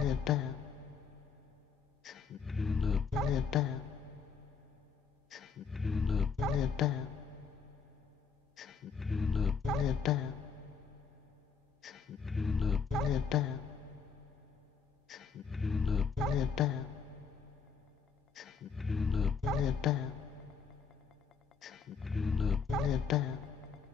Yeah.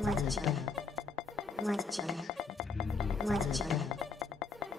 like each other, like each other, like each other,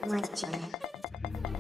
like each other,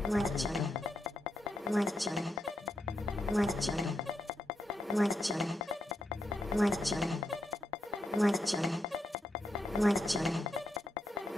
like each other, like each other, like each other, like each other, like each other, like each other, like each other,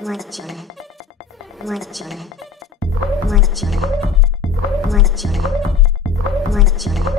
like each other, like each other, like each other, like each other, like each other.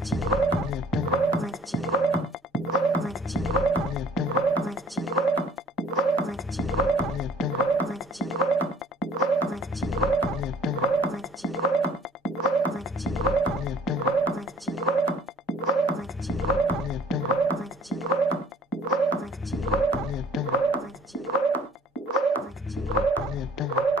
about.